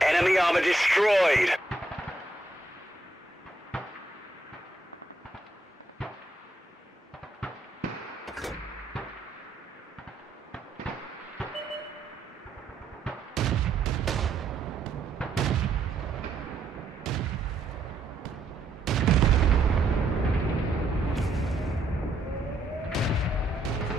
Enemy armor destroyed.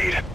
Destroyed.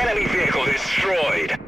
Enemy vehicle destroyed.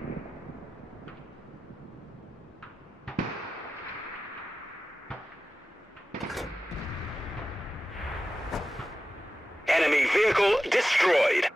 Enemy vehicle destroyed.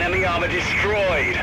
Enemy armor destroyed.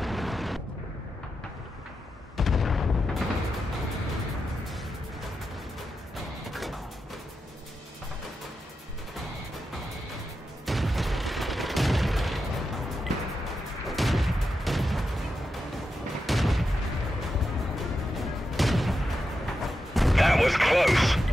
That was close.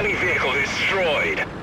Enemy vehicle destroyed.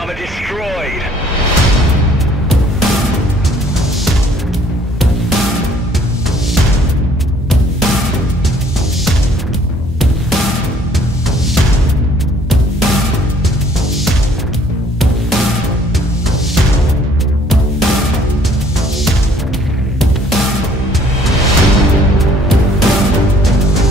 Armor destroyed.